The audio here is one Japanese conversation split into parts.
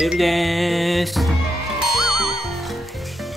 エルです。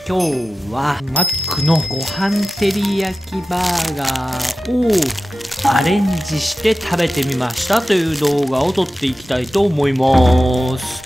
今日はマックのご飯照り焼きバーガーをアレンジして食べてみましたという動画を撮っていきたいと思います。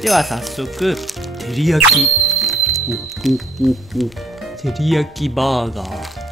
では早速照り焼き照り焼きバーガー。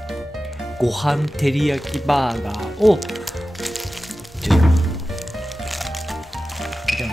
ご飯照り焼きバーガーをじゃん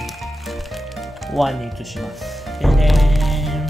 お椀に移します。ででーん。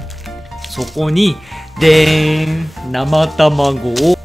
そこにでーん。生卵を。割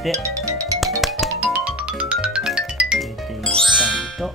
って。入れていきたいと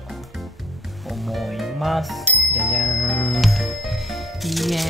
思います。じゃじゃーん。イエーイ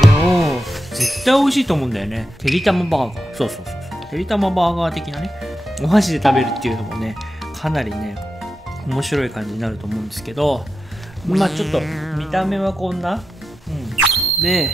これを絶対美味しいと思うんだよね。てりたまバーガー。そうそうそうそう。てりたまバーガー的なね。お箸で食べるっていうのもねかなりね面白い感じになると思うんですけどまあちょっと見た目はこんな。うん。で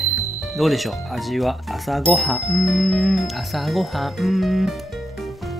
どうでしょう？味は？朝ごはん。朝ごはん。で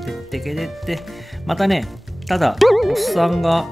ってけでって。またねただおっさんが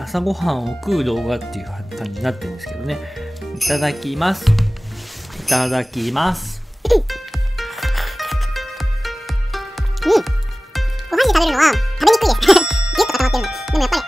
朝ごはんを食う動画っていう感じになってるんですけどね。いただきます。いただきます。うん。ご飯に食べるのは食べにくいです。ギュッと固まってるの。でもやっぱり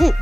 うん。うん。あ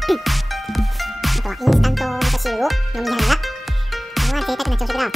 とはインスタント味噌汁を飲みながら、これは贅沢な朝食だ。うん。うん。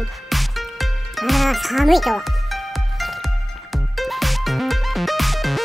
うん。あ、寒い今日は。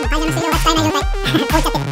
会社の水道が使えない状態。凍っちゃってる。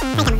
埼玉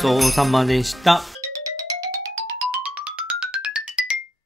そうさまでした。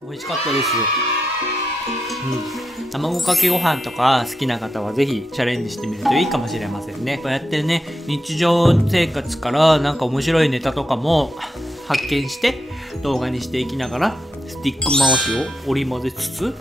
美味しかったです。うん。卵かけご飯とか好きな方はぜひチャレンジしてみるといいかもしれませんね。こうやってね日常生活からなんか面白いネタとかも発見して動画にしていきながらスティック回しを織り交ぜつつ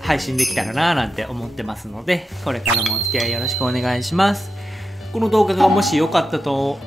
配信できたらなーなんて思ってますのでこれからもお付き合いよろしくお願いします。この動画がもし良かったと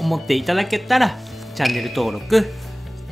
思っていただけたらチャンネル登録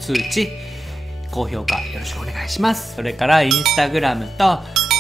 通知高評価よろしくお願いします。それからインスタグラムと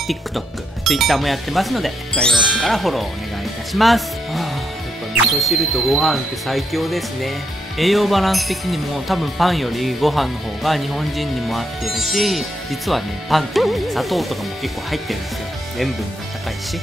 TikTok、Twitter もやってますので概要欄からフォローお願いいたします。はあやっぱ味噌汁とご飯って最強ですね。栄養バランス的にも多分パンよりご飯の方が日本人にも合ってるし実はねパンってね砂糖とかも結構入ってるんですよ塩分が高いし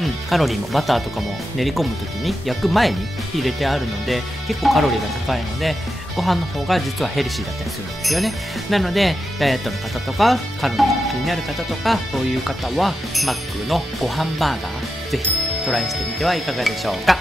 うん、カロリーもバターとかも練り込む時に焼く前に入れてあるので結構カロリーが高いのでご飯の方が実はヘルシーだったりするんですよね。なのでダイエットの方とかカロリーが気になる方とかそういう方はマックのご飯バーガーぜひトライしてみてはいかがでしょうか。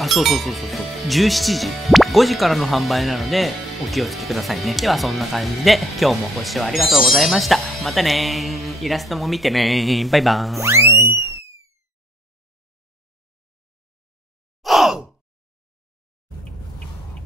あそうそうそうそうそう。17時。5時からの販売なのでお気をつけくださいね。ではそんな感じで今日もご視聴ありがとうございました。またねイラストも見てねバイバーイ。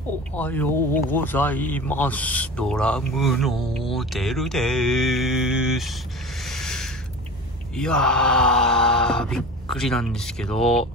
おはようございます。ドラムのテルです。いやー、びっくりなんですけど、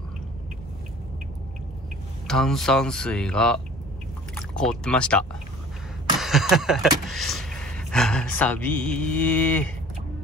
炭酸水が凍ってました。サビ。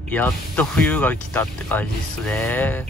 やっと冬が来たって感じですね。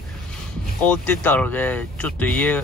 凍ってたので、ちょっと家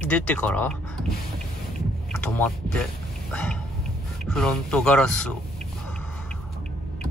出てから止まって、フロントガラスを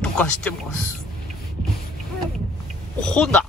溶かしてます。ほな